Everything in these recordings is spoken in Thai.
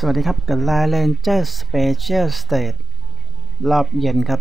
สวัสดีครับกับ Line Ranger Special State รอบเย็นครับ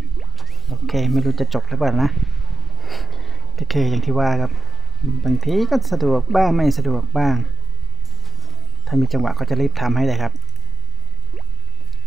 โอเค ไม่รู้จะจบหรือเปล่านะก็คืออย่างที่ว่าครับ บางทีก็สะดวกบ้างไม่สะดวกบ้าง ถ้ามีจังหวะก็จะรีบทำให้เลยครับ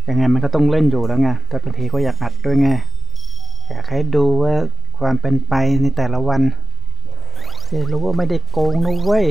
ยังไงมันก็ต้องเล่นอยู่แล้วไงแต่บางทีก็อยากอัดด้วยไง อยากให้ดูว่าความเป็นไปในแต่ละวันจะรู้ว่าไม่ได้โกงนะเว้ย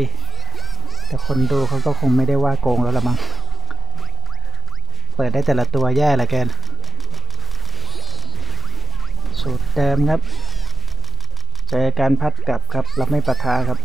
แต่คนดูเขาก็คงไม่ได้ว่าโกงแล้วละมั้ง เปิดได้แต่ละตัวแย่เหลือเกิน สูตรเดิมครับ เจอการพัดกลับครับ เราไม่ประทาครับ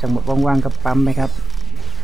จังหวะว่างๆกับปั๊มไหมครับ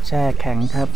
แช่แข็งครับ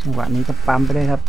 จังหวะนี้ก็ปั๊มไปเลยครับ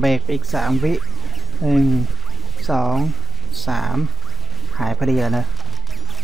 เบรกอีกสามวิหนึ่งสองสามหายพอดีแล้วนะ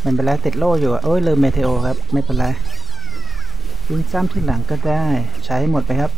มันเป็นไรติดโล่อยู่อะโอ้ยลืมเมเทโอครับ ไม่เป็นไรยิงซ้ำที่หลังก็ได้ ใช้หมดไปครับ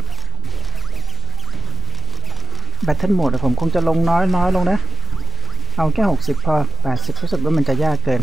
แบตเทิลโหมดผมคงจะลงน้อยน้อยลงนะ เอาแค่ 60 พอ 80 รู้สึกว่ามันจะยากเกิน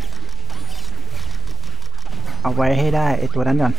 เอาไว้ให้ได้ไอตัวนั้นก่อน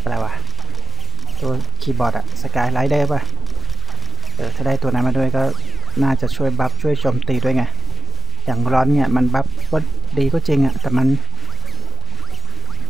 อะไรวะ ตัวคีย์บอร์ดอะสกายไลท์ได้ปะเออถ้าได้ตัวนั้นมาด้วยก็น่าจะช่วยบัฟช่วยโจมตีด้วยไง อย่างร้อนเนี่ยมันบัฟว่าดีก็จริงอะแต่มัน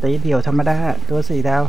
ตีเดี่ยวธรรมดาตัวสี่ดาว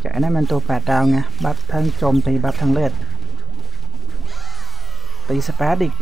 แต่อันนั้นมันตัวแปดดาวไงบัฟทั้งโจมตีบัฟทั้งเลือดตีสเปซอีก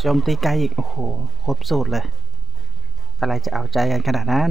โจมตีไกลอีก โอ้โห ครบสูตรเลย อะไรจะเอาใจกันขนาดนั้น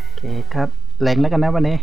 โอเคครับแหลงแล้วกันนะวันนี้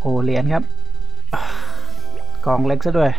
โอ้เหรียญครับ กองเล็กซะด้วย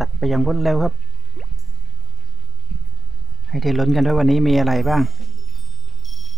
จัดไปอย่างรวดเร็วครับ ให้ได้ลุ้นกันด้วยวันนี้มีอะไรบ้าง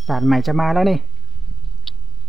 ด่านใหม่จะมาแล้วนี่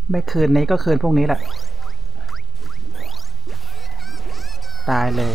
ไม่คืนนี้ก็คืนพรุ่งนี้แหละ ตายเลย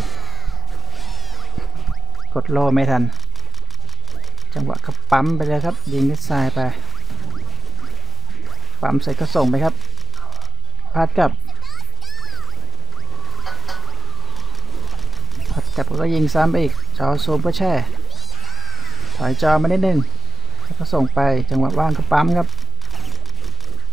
กดโล่ไม่ทัน จังหวะก็ปั๊มไปเลยครับ ยิงนิดทรายไป ปั๊มเสร็จก็ส่งไปครับพาดกลับ พัดกลับก็ยิงซ้ำไปอีกจอซูมก็แช่ ถอยจอมานิดนึงแล้วก็ส่งไปจังหวะว่างก็ปั๊มครับ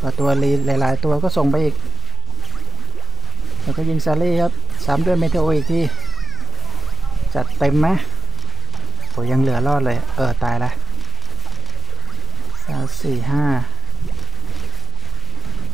พอตัวรีหลายๆ ตัวก็ส่งไปอีก แล้วก็ยิงซารี่ครับซ้ำด้วยเมเทโออีกทีจัดเต็มไหมโอยังเหลือรอดเลย เออ ตายละสามสี่ห้า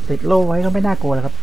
ติดโล่ไว้ก็ไม่น่ากลัวเลยครับ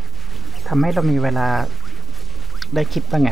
ทำให้เรามีเวลา ได้คิดบ้างไง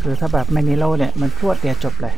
คือถ้าแบบไม่มีโล่เนี่ย มันพรวดเดียวจบเลย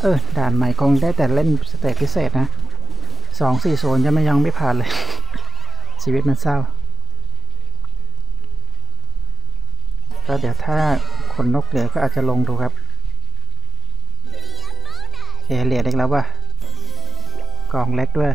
เออ ด่านใหม่คงได้แต่เล่นสเตจพิเศษนะสองสี่โซนจะไม่ยังไม่ผ่านเลย ชีวิตมันเศร้าก็เดี๋ยวถ้าขนนกเหลือก็อาจจะลงดูครับเอเหลียดเล็กแล้วว่ะกองเล็กด้วย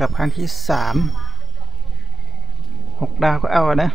กับครั้งที่สามหกดาวก็เอานะ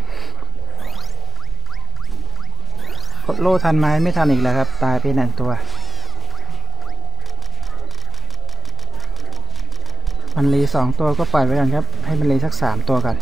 กดโล่ทันไหมไม่ทันอีกแล้วครับ ตายไปหนึ่งตัว มันรีสองตัวก็ปล่อยไว้กันครับ ให้มันรีสักสามตัวก่อน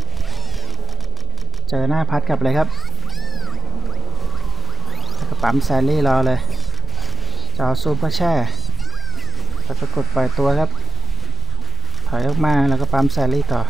เจอหน้าพัดกลับเลยครับแล้วก็ปั๊มแซลลี่รอเลยจอซูเปอร์แช่แล้วก็กดปล่อยตัวครับ ถอยออกมาแล้วก็ปั๊มแซลลี่ต่อ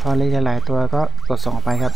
พอรีหลายตัวก็กดส่งออกไปครับ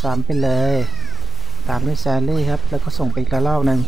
ซ้ำไปเลย ตามด้วยแซลลี่ครับ แล้วก็ส่งไปอีกระลอกหนึ่ง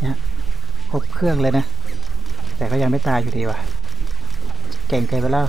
เนี่ยครบเครื่องเลยนะ แต่ก็ยังไม่ตายอยู่ดีว่ะ เก่งเกินไปแล้ว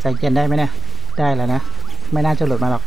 ใจเย็นได้ไหมเนี่ย ได้แล้วนะ ไม่น่าจะหลุดมาหรอก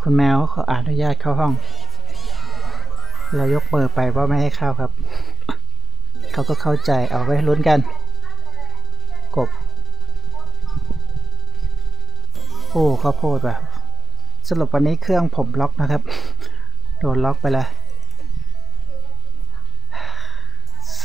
คุณแมวเขาอนุญาตเข้าห้อง เรายกมือไปว่าไม่ให้เข้าครับ เขาก็เข้าใจเอาไว้ลุ้นกัน กบ โอ้ข้าวโพดแบบสรุปวันนี้เครื่องผมล็อกนะครับ โดนล็อกไปแล้ว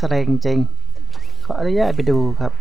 แรงจริง ขออนุญาตไปดูครับ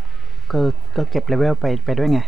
ก็ก็เก็บเลเวลไปไปด้วยไง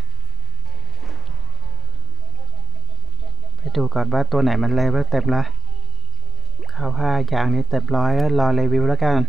ไปดูก่อนว่าตัวไหนมันเลเวลเต็มละข้าวห้าอย่างนี้เต็มร้อยแล้วรอรีวิวแล้วกัน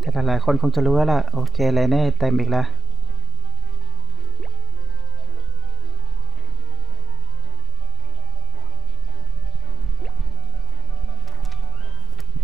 แต่หลายๆคนคงจะรู้แล้วล่ะ โอเคเลยแน่เต็มอีกแล้ว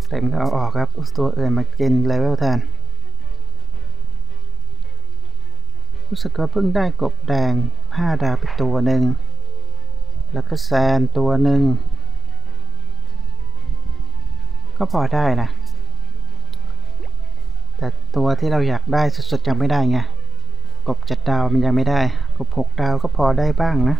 เต็มก็เอาออกครับ ตัวอื่นมากินเลเวลแทน รู้สึกว่าเพิ่งได้กบแดง5ดาวไปตัวหนึ่ง แล้วก็แซนตัวหนึ่ง ก็พอได้นะ แต่ตัวที่เราอยากได้สุดๆยังไม่ได้ไง กบจ็ดดาวมันยังไม่ได้ กบหกดาวก็พอได้บ้างนะ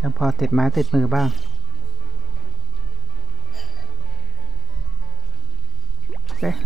ยังพอติดไม้ติดมือบ้าง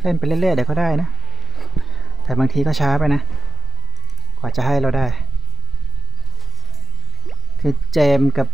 เล่นไปเรื่อยๆเดี๋ยวก็ได้นะ แต่บางทีก็ช้าไปนะ กว่าจะให้เราได้ คือเจมกับ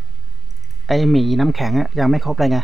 ไอหมีน้ำแข็งอะยังไม่ครบเลยไง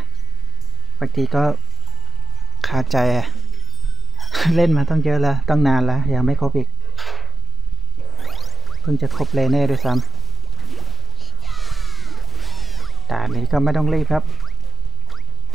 บางทีก็คาใจอะเล่นมาต้องเยอะล้วต้องนานล้วยังไม่ครบอีก เพิ่งจะครบเลเน่ด้วยซ้ำด่านนี้ก็ไม่ต้องรีบครับ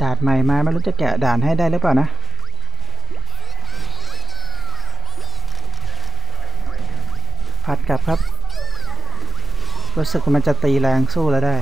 ด่านใหม่มาไม่รู้จะแกะด่านให้ได้หรือเปล่านะ ผัดกลับครับ รู้สึกว่ามันจะตีแรงสู้แล้วได้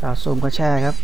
สาวซูมก็แช่ครับ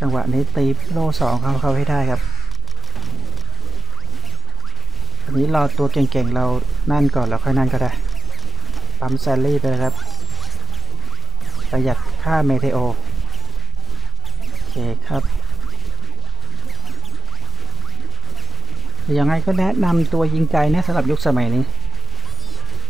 จังหวะนี้ตีโล่สองเข้าเขาให้ได้ครับอันนี้เราตัวเก่งๆเรานั่นก่อนแล้วค่อยนั่นก็ได้ปั๊มแซลลี่ไปเลยครับประหยัดค่าเมเทโอโอเคครับ ยังไงก็แนะนำตัวยิงไกลนะสำหรับยุคสมัยนี้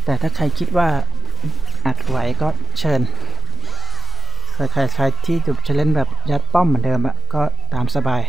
แต่ถ้าใครคิดว่าอัดไหวก็เชิญใครใครใครที่จะเล่นแบบยัดป้อมเหมือนเดิมอะก็ตามสบาย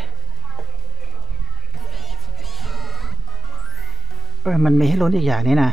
เออมันมีให้ลุ้นอีกอย่างนี้นะ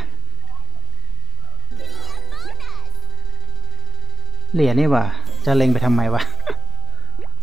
เหรียญนี่ว่าจะเล็งไปทำไมวะ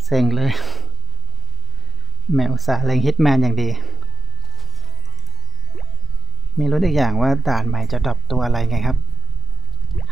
เซ็งเลยแมวสาเล็งฮิตแมนอย่างดี มีรู้อีกอย่างว่าด่านใหม่จะดรอปตัวอะไรไงครับ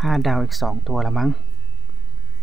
ห้าดาวอีกสองตัวละมั้ง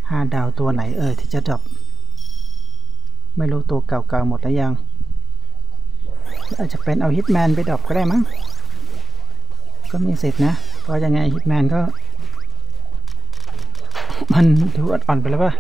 ห้าดาวตัวไหนเอ่ยที่จะดรอปไม่รู้ตัวเก่าๆหมดแล้วยัง อาจจะเป็นเอาฮิตแมนไปดรอปก็ได้มั้ง ก็มีสิทธินะ เพราะยังไงฮิตแมนก็ มันดูอ่อนๆไปแล้วป่ะ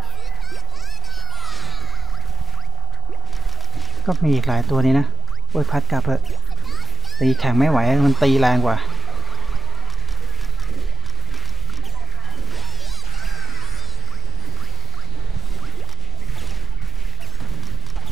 ก็มีอีกหลายตัวนี้นะโอ้ยพัดกลับเถอะ ตีแข็งไม่ไหว มันตีแรงกว่า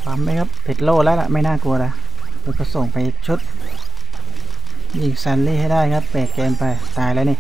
ปั๊มไหมครับติดโล่แล้วล่ะ ไม่น่ากลัวละเราก็ส่งไปชุดยิงซันลี่ให้ได้ครับเปรกเกมไป ตายแล้วนี่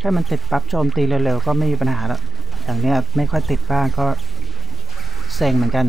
ถ้ามันติดปั๊บโจมตีเร็วๆ ก็ไม่มีปัญหาแล้วอย่างเนี้ยไม่ค่อยติดบ้างก็เซ็งเหมือนกัน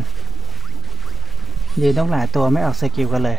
ยืนต้องหลายตัวไม่ออกสกิลกันเลย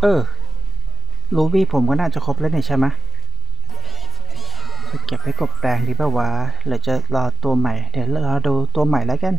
เออรูบี้ผมก็น่าจะครบแล้วเนี่ยใช่ไหมจะเก็บให้กบแดงดีป่าวะหรือจะรอตัวใหม่ เดี๋ยวรอดูตัวใหม่แล้วกัน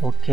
โอเค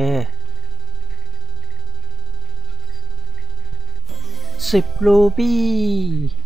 สิบรูบี้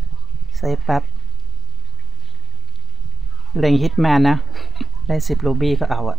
เซฟแป๊บเล็งฮิตแมนนะ ได้สิบรูบี้ก็เอาอะ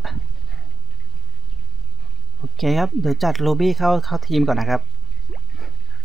โอเคครับ เดี๋ยวจัดรูบี้เข้าเข้าทีมก่อนนะครับ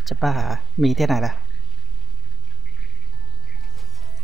จะป้าหา มีที่ไหนล่ะ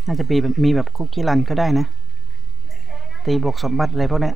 น่าจะมีมีแบบคุกกี้รันก็ได้นะ ตีบวกสมบัติอะไรพวกนี้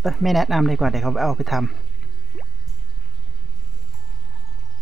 เอ้ยไม่แนะนำเลยกว่า เดี๋ยวเขาเอาไปทำ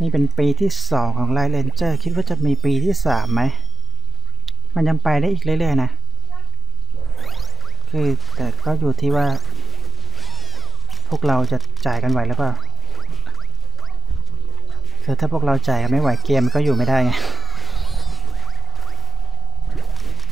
นี่เป็นปีที่สองของไลน์เลนเจอร์ คิดว่าจะมีปีที่สามไหม มันยังไปได้อีกเรื่อยๆนะ คือแต่ก็อยู่ที่ว่า พวกเราจะจ่ายกันไหวหรือเปล่าคือถ้าพวกเราจ่ายกันไม่ไหวเกมมันก็อยู่ไม่ได้ไง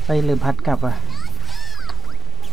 ไปลืมพัดกลับอะ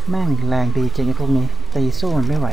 แม่งแรงดีจริงไอ้พวกนี้ ตีสู้มันไม่ไหว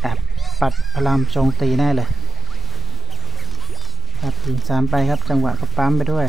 แอบปัดพลังโจมตีแน่เลยครับยิงสามไปครับจังหวะก็ปั๊มไปด้วย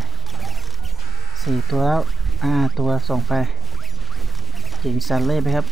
สี่ตัวแล้วอ่าตัวส่งไปยิงซันเล่ไปครับ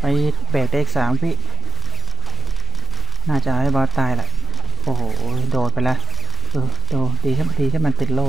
ไปแบกได้อีกสามพี่ น่าจะให้บอสตายแหละ โอ้โห โดนไปล้วเออโดนดีที่ดีที่มันติดโล่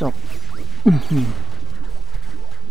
จบ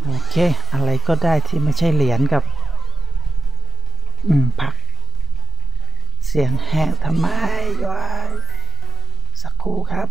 โอเค อะไรก็ได้ที่ไม่ใช่เหรียญกับ อืม พัก เสียงแหกทำไมวะสักครู่ครับ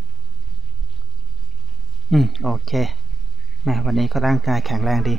อืม โอเคแหมวันนี้ก็ร่างกายแข็งแรงดี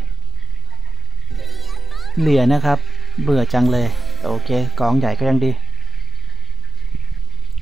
เหลือนะครับ เบื่อจังเลย โอเคกองใหญ่ก็ยังดี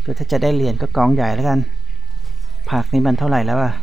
คือถ้าจะได้เหรียญก็กองใหญ่แล้วกัน ผักนี่มันเท่าไหร่แล้วอะ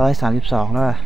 ร้อยสามสิบสองแล้วอะ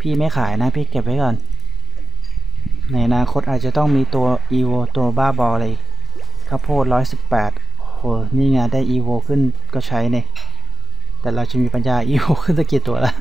พี่ไม่ขายนะ พี่เก็บไว้ก่อน ในอนาคตอาจจะต้องมีตัวอีโวตัวบ้าบออะไรข้าวโพดร้อยสิบแปดโหนี่ไงได้อีโวขึ้นก็ใช้เนี่ย แต่เราจะมีปัญญาอีโวขึ้นสักกี่ตัวละ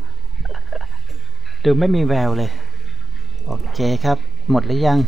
ดูไม่มีแววเลย โอเคครับ หมดหรือยัง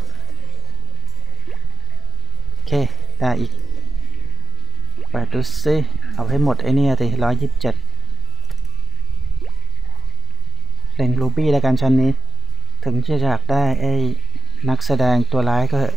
โอเค ได้อีกไปดูซิเอาให้หมดไอ้นี่สิร้อยยี่สิบเจ็ดเล่นรูบี้แล้วกันชั้นนี้ ถึงจะอยากได้ไอ้นักแสดงตัวร้ายก็เถอะ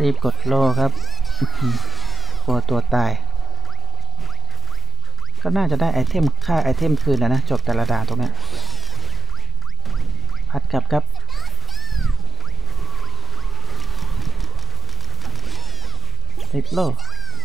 รีบกดโลครับกลัวตัวตาย ก็น่าจะได้ไอเทมค่าไอเทมคืนแล้วนะ จบแต่ละด่านตรงนี้พัดกลับครับติดโล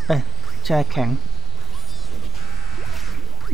เอ้ยแช่แข็ง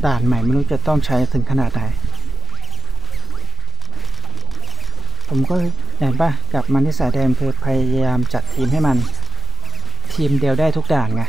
ด่านใหม่ไม่รู้จะต้องใช้ถึงขนาดไหนผมก็ เห็นปะกลับมาที่สายแดงคือพยายามจัดทีมให้มัน ทีมเดียวได้ทุกด่านไง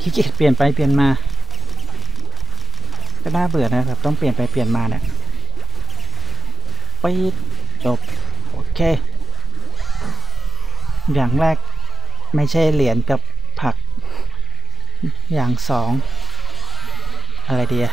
ขี้เกียจเปลี่ยนไปเปลี่ยนมาก็น่าเบื่อนะครับ ต้องเปลี่ยนไปเปลี่ยนมาเนี่ยไปจบ โอเค อย่างแรกไม่ใช่เหรียญกับผัก อย่างสอง อะไรเดีย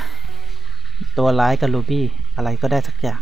ตัวร้ายกับลูบี้ อะไรก็ได้สักอย่าง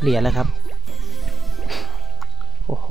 เหรียญแล้วครับ โอ้โห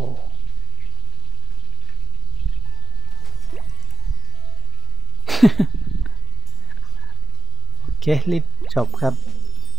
โอเค รีบจบครับ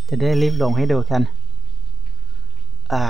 จะได้รีบลงให้ดูกัน อ่า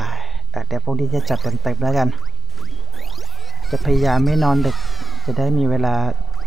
แต่พวกนี้จะจัดเต็มๆแล้วกัน จะพยายามไม่นอนดึก จะได้มีเวลา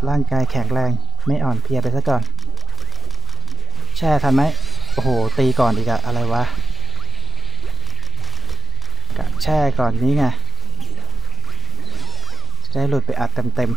ร่างกายแข็งแรง ไม่อ่อนเพลียไปซะก่อน แช่ทันไหม โอ้โห ตีก่อนอีกอะอะไรวะ แช่ก่อนนี้ไง จะได้หลุดไปอัดเต็ม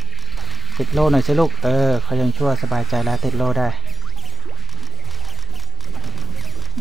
ๆ ติดโล่หน่อยสิลูก เออเขายังชั่วสบายใจแล้วติดโล่ได้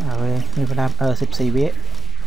เอาเลยมีเวลาเออสิบสี่วิ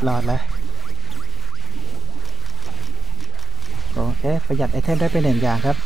หลอดแล้วโอเค ประหยัดไอเทมได้เป็นหนึ่งอย่างครับ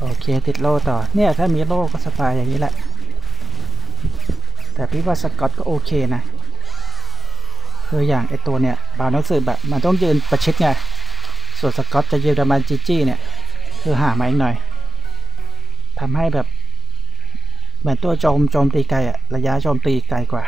โอเค ติดโล่ต่อ เนี่ย ถ้ามีโล่ก็สบายอย่างนี้แหละ แต่พี่ว่าสกอตก็โอเคนะคืออย่างไอตัวเนี่ยบาวนักสืบแบบมันต้องยืนประชิดไงส่วนสกอตจะยืนประมาณจีจี้เนี่ย คือห่างมาอีกหน่อยทำให้แบบ เหมือนตัวโจมโจมตีไกลอะระยะโจมตีไกลกว่า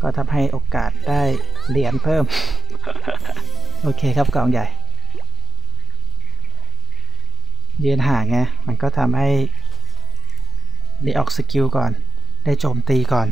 ก็ทำให้โอกาสได้เหรียญเพิ่ม โอเคครับกองใหญ่ ยืนห่างไงมันก็ทำให้ได้ออกสกิลก่อน ได้โจมตีก่อน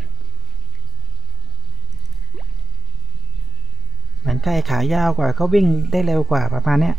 เหมือนใกล้ขายาวกว่าก็วิ่งได้เร็วกว่าประมาณเนี้ย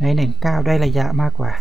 ในหนึ่งก้าวได้ระยะมากกว่า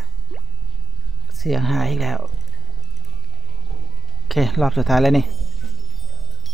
เสียงหายอีกแล้ว โอเค รอบสุดท้ายแล้วนี่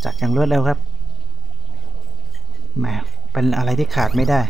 จัดอย่างรวดเร็วครับแหมเป็นอะไรที่ขาดไม่ได้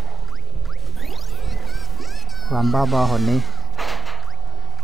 ความบ้าบอหนนี้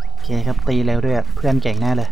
โอเคครับตีเร็วด้วยเพื่อนเก่งแน่เลย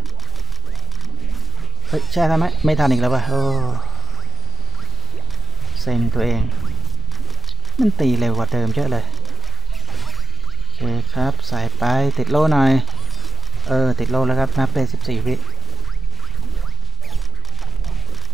เฮ้ยใช่ทำไมไม่ทันอีกแล้วป่ะโอ้เซ็งตัวเอง มันตีเร็วกว่าเดิมเยอะเลยโอเคครับสายไปติดโล่หน่อย เออ ติดโล่แล้วครับนับเป็นสิบสี่วิ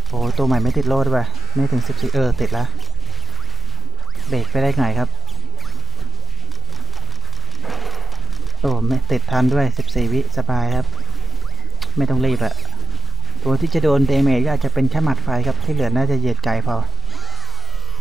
โอ้ตัวใหม่ไม่ติดโล่ด้วยป่ะไม่ถึงสิบสี่เออ ติดแล้วเบรกไปได้ไงครับโอ้ไม่ติดทันด้วย 14 วิสบายครับ ไม่ต้องรีบอะ ตัวที่จะโดนเดเมจก็อาจจะเป็นแค่หมัดไฟครับที่เหลือน่าจะเหยียดใจพอ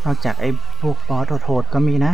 นอกจากไอ้พวกบอสโหดๆก็มีนะ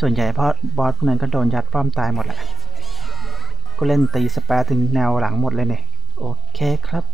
ส่วนใหญ่เพราะบอสพวกนั้นก็โดนยัดป้อมตายหมดแหละ ก็เล่นตีสแปรถึงแนวหลังหมดเลยเนี่ยโอเคครับ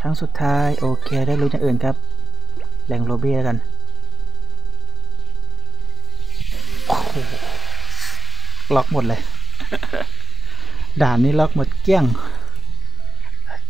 ครั้งสุดท้ายโอเคได้รู้อย่างอื่นครับแหล่งโรบี้แล้วกันล็อกหมดเลย ด่านนี้ล็อกหมดเกลี้ยง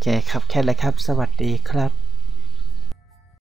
เคครับแค่แลยครับ สวัสดีครับ